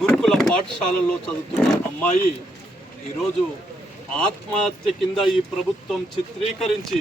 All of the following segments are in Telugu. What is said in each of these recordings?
గురుకుల పాఠశాలలో చదువుతున్న అమ్మాయి ఈరోజు ఆత్మహత్య కింద ఈ ప్రభుత్వం చిత్రీకరించి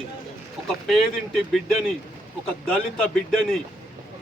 ఒక పేదింటి బిడ్డని ఒక దళిత బిడ్డని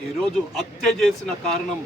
ఈరోజు హత్య చేసిన కారణం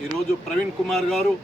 ఈరోజు ప్రవీణ్ కుమార్ గారు.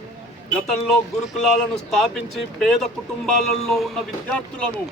గతంలో గురుకులాలను స్థాపించి పేద కుటుంబాలలో ఉన్న విద్యార్థులను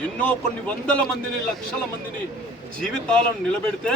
ఎన్నో కొన్ని వందల మందిని లక్షల మందిని జీవితాలను నిలబెడితే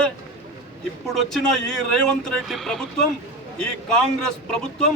ఇప్పుడు వచ్చిన ఈ రేవంత్ రెడ్డి ప్రభుత్వం ఈ కాంగ్రెస్ ప్రభుత్వం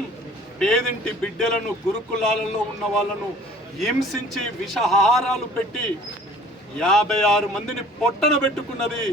పేదింటి బిడ్డలను గురుకులాలలో ఉన్న వాళ్ళను హింసించి విషహారాలు పెట్టి యాభై ఆరు మందిని పొట్టన పెట్టుకున్నది.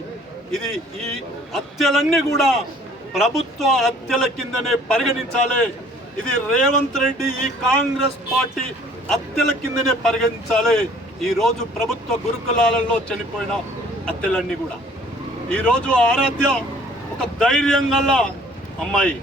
ఇది ఈ హత్యలన్నీ కూడా ప్రభుత్వ హత్యల కిందనే పరిగణించాలి. ఇది రేవంత్ రెడ్డి ఈ కాంగ్రెస్ పార్టీ హత్యల కిందనే పరిగణించాలి. ఈరోజు ప్రభుత్వ గురుకులాలలో చనిపోయిన హత్యలన్నీ కూడా. ఈరోజు ఆరాధ్య ఒక ధైర్యం గల అమ్మాయి.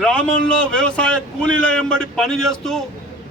గ్రామంలో వ్యవసాయ కూలీల ఎంబడి పని చేస్తూ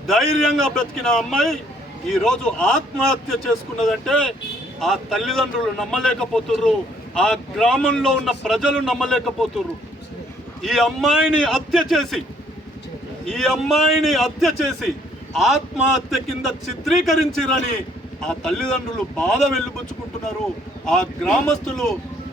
ధైర్యంగా బ్రతికిన అమ్మాయి ఈరోజు ఆత్మహత్య చేసుకున్నదంటే ఆ తల్లిదండ్రులు నమ్మలేకపోతుర్రు ఆ గ్రామంలో ఉన్న ప్రజలు నమ్మలేకపోతుర్రు. ఈ అమ్మాయిని హత్య చేసి ఈ అమ్మాయిని హత్య చేసి ఆత్మహత్య కింద చిత్రీకరించిరని ఆ తల్లిదండ్రులు బాధ వెళ్ళిపుచ్చుకుంటున్నారు ఆ గ్రామస్తులు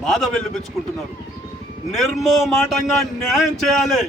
బాధ వెళ్ళిపుచ్చుకుంటున్నారు నిర్మోమాటంగా న్యాయం చేయాలి.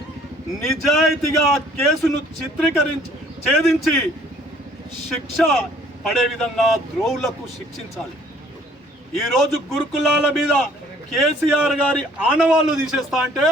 నిజాయితీగా ఆ కేసును చిత్రీకరించి ఛేదించి శిక్ష పడే విధంగా ద్రోవులకు శిక్షించాలి. ఈరోజు గురుకులాల మీద కేసీఆర్ గారి ఆనవాళ్ళు తీసేస్తా అంటే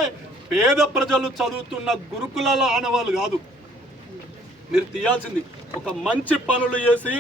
పేద ప్రజలు చదువుతున్న గురుకులాల ఆనవాళ్ళు కాదు. మీరు తీయాల్సింది ఒక మంచి పనులు చేసి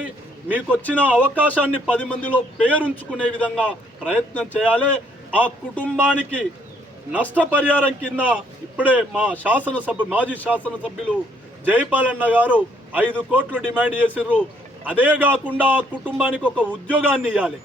మీకు వచ్చిన అవకాశాన్ని పది మందిలో పేరుంచుకునే విధంగా ప్రయత్నం చేయాలి. ఆ కుటుంబానికి నష్టపరిహారం కింద ఇప్పుడే మా శాసనసభ మాజీ శాసనసభ్యులు జయపాలన్న గారు ఐదు కోట్లు డిమాండ్ చేసిర్రు. అదే కాకుండా ఆ కుటుంబానికి ఒక ఉద్యోగాన్ని ఇవ్వాలి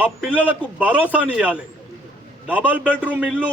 ఆ పిల్లలకు భరోసాని ఇవ్వాలి డబల్ బెడ్రూమ్ ఇల్లు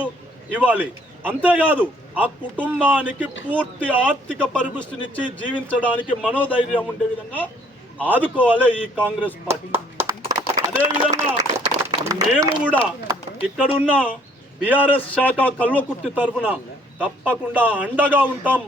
ఇవ్వాలి. అంతేకాదు ఆ కుటుంబానికి పూర్తి ఆర్థిక పరిపుష్టినిచ్చి జీవించడానికి మనోధైర్యం ఉండే విధంగా ఆదుకోవాలి ఈ కాంగ్రెస్ పార్టీ. అదేవిధంగా మేము కూడా ఇక్కడున్న బీఆర్ఎస్ శాఖ కల్వకుర్తి తరఫున తప్పకుండా అండగా ఉంటాం.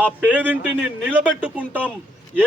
ఆ పేదింటిని నిలబెట్టుకుంటాం.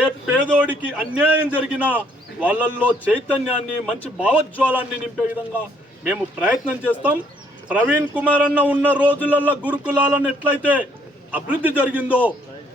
ఏ పేదోడికి అన్యాయం జరిగినా వాళ్ళల్లో చైతన్యాన్ని మంచి భావోజ్వాలాన్ని నింపే విధంగా మేము ప్రయత్నం చేస్తాం. ప్రవీణ్ కుమార్ అన్న ఉన్న రోజులలో గురుకులాలను ఎట్లయితే అభివృద్ధి జరిగిందో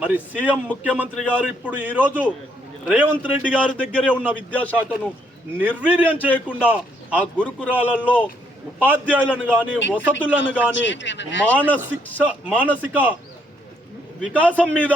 మరి సీఎం ముఖ్యమంత్రి గారు ఇప్పుడు ఈరోజు రేవంత్ రెడ్డి గారి దగ్గరే ఉన్న విద్యాశాఖను నిర్వీర్యం చేయకుండా ఆ గురుకులాలలో ఉపాధ్యాయులను కానీ వసతులను కానీ మానసిక మానసిక వికాసం మీద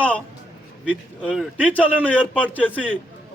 టీచర్లను ఏర్పాటు చేసి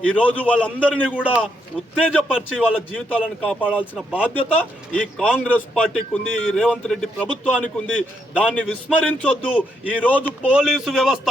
ఈరోజు వాళ్ళందరినీ కూడా ఉత్తేజపరిచి వాళ్ళ జీవితాలను కాపాడాల్సిన బాధ్యత ఈ కాంగ్రెస్ పార్టీకి ఉంది ఈ రేవంత్ రెడ్డి ప్రభుత్వానికి ఉంది. దాన్ని విస్మరించొద్దు. ఈరోజు పోలీసు వ్యవస్థ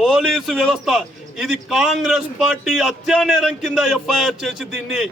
పోలీసు వ్యవస్థ. ఇది కాంగ్రెస్ పార్టీ హత్యానేరం కింద ఎఫ్ఐఆర్ చేసి దీన్ని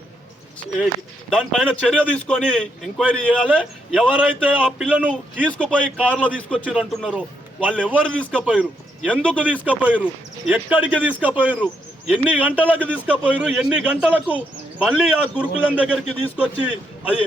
దానిపైన చర్య తీసుకొని ఎంక్వైరీ చేయాలి. ఎవరైతే ఆ పిల్లను తీసుకుపోయి కారులో తీసుకొచ్చారు అంటున్నారో వాళ్ళు ఎవరు తీసుకుపోయారు ఎందుకు తీసుకుపోయారు ఎక్కడికి తీసుకుపోయారు ఎన్ని గంటలకు తీసుకుపోయారు ఎన్ని గంటలకు మళ్ళీ ఆ గురుకులం దగ్గరికి తీసుకొచ్చి అది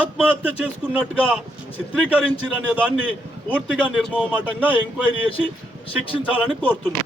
ఆత్మహత్య చేసుకున్నట్టుగా చిత్రీకరించారనే దాన్ని పూర్తిగా నిర్మోహమాటంగా ఎంక్వైరీ చేసి శిక్షించాలని కోరుతున్నాం.